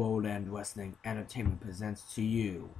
Bowland Wrestling Entertainment presents to you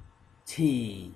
TLC.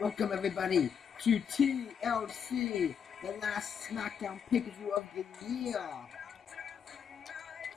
Welcome everybody to TLC, the last SmackDown pay-per-view of the year.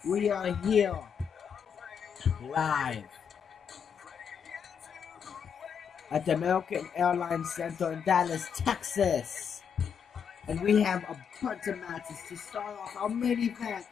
We are here live at the American Airlines Center in Dallas, Texas. And we have a bunch of matches to start off our main event.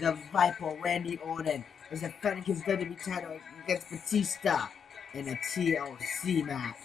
The Viper Randy Orton is defending his WWE title against Batista in a TLC match.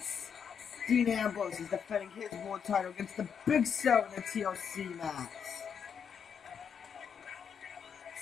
Dean Ambrose is defending his world title against the Big Show in a TLC match.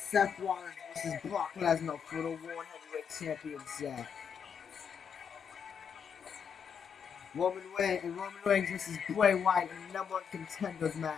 Seth Rollins versus Brock Lesnar for the World Heavyweight Championship. Roman Reigns and Roman Reigns versus Bray Wyatt in the number one contenders match.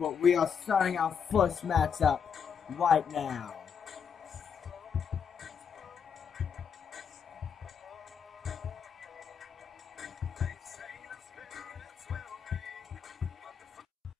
But we are starting our first match up right now.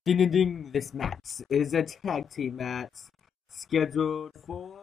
Ding ding ding, this match is a tag team match scheduled for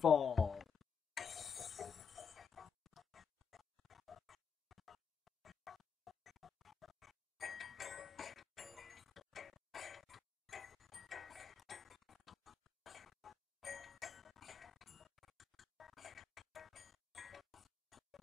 fall.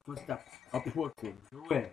First up, approaching the ring,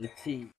the team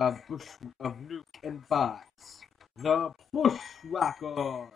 of Bush of Nuke and Bots, the Bushwhackers.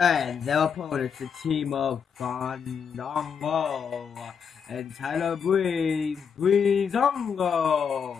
And their opponents, the team of Fandango and Tyler Breeze, Breezango.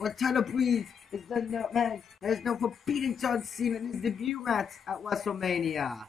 Well, Tyler Breeze is the no, man that is known for beating John Cena in his debut match at WrestleMania.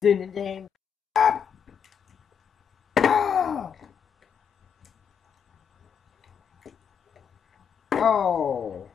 Ding. Up. Oh. Oh.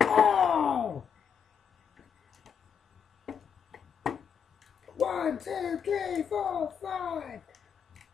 Oh. One, two, three, four, five.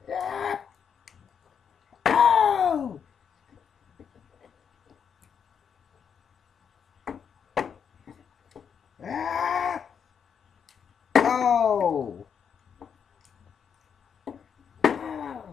Yeah. Oh. Ah! Oh! Ow!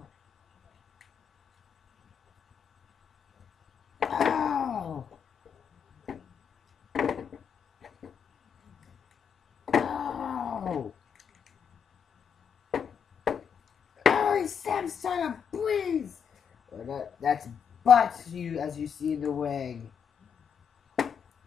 Ow! Beauty Samsung, please. That, that's but you as you see in the wing.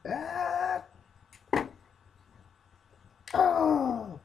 Ah. Oh.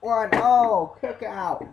One. Oh, kick out.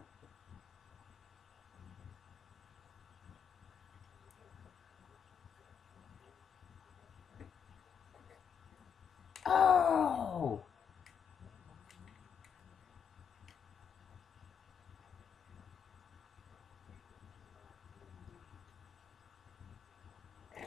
Oh.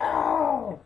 Oh!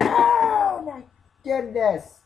Oh my goodness!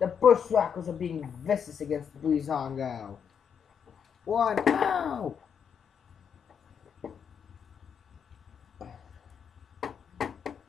The Bushwhackers are being vicious against the Breezango. One, oh!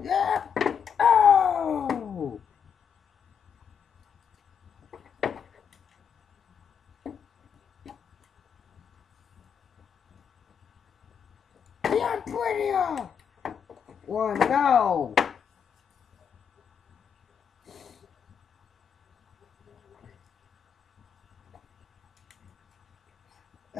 Yeah! Oh! Beyond prettier! One, go!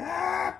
Ah!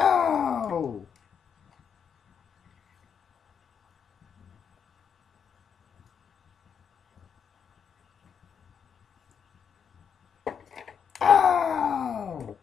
Oh! Oh!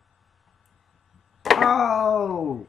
Oh!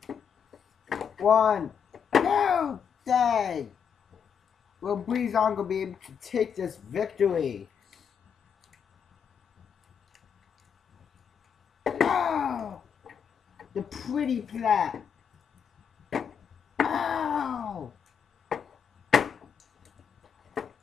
One, two, day! Will Breezango be able to take this victory? Oh! The pretty plat. Oh!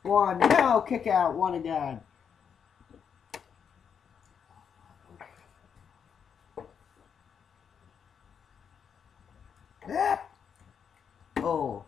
One, no, kick out, one again. Yep. Oh.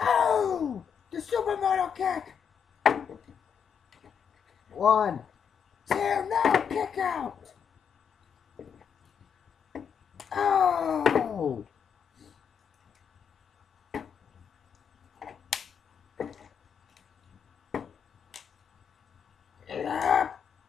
Oh! The supermodel kick! One, two, no, kick out! Oh!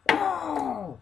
Oh!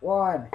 One,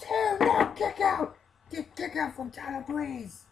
two, no, kick out! Get kick out from Tyler Breeze!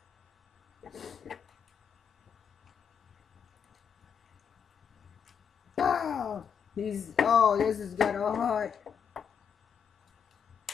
Oh! He's, oh, this is gonna hurt.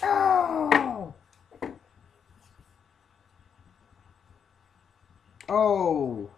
Oh! Oh!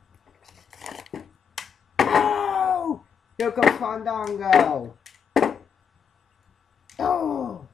Oh! Here comes Fandango! Oh!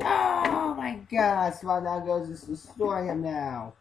Oh my gosh, Fandango's just destroying him now.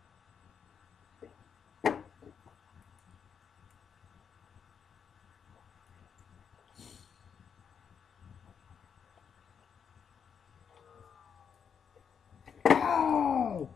Oh!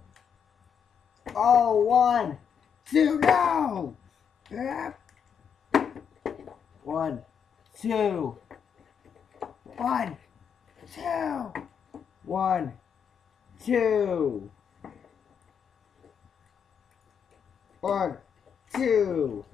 Oh, one, two! Yep. One, two, one, two, one, two, one, two,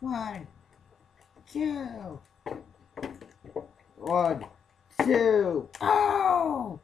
one, two, one, two. Oh!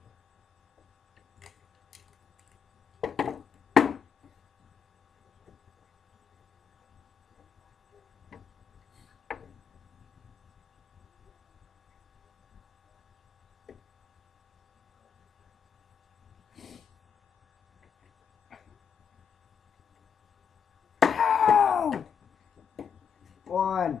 One,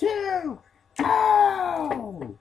two, oh!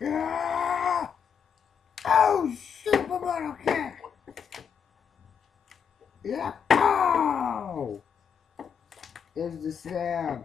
Ah! Oh, supermodel kick! Yeah, oh! There's the sound.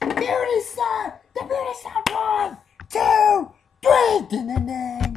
Beauty sound! The beauty sound! One, two, three! Ding, ding, ding.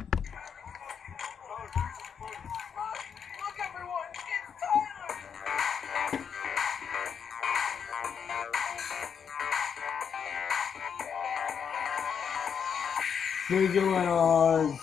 Visualize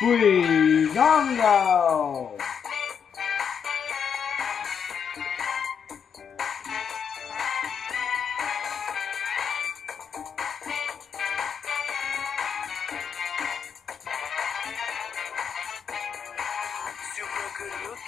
Breezango!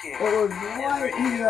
It was right here.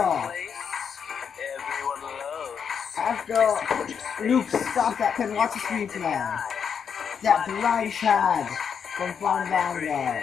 After Luke stopped at 10 watch the screen tonight. That blind tag from Fandango.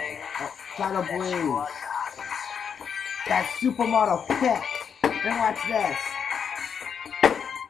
Shadow Blues. That supermodel kick. Then watch this.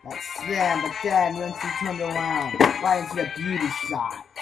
That slam, but then Lindsay turned around right into the beauty shot.